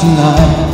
tonight.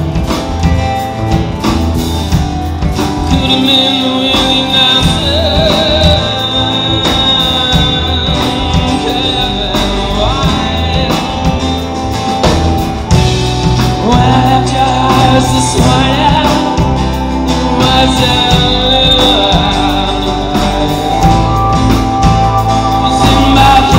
Could've been the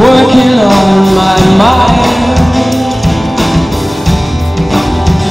working on my mind.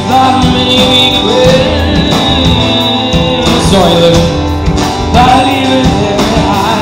That maybe me quit Sorry, Luke That even if I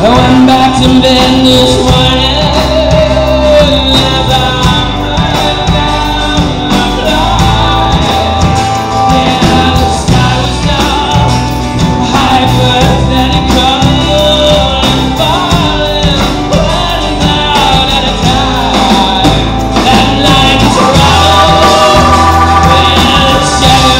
I went back to bed this morning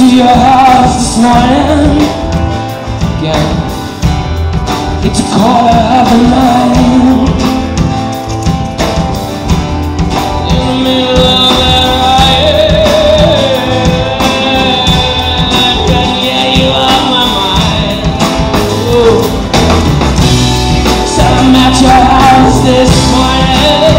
to your house this morning again. It's a call of the night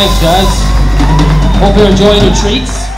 Thanks, guys. Hope you're enjoying your treats.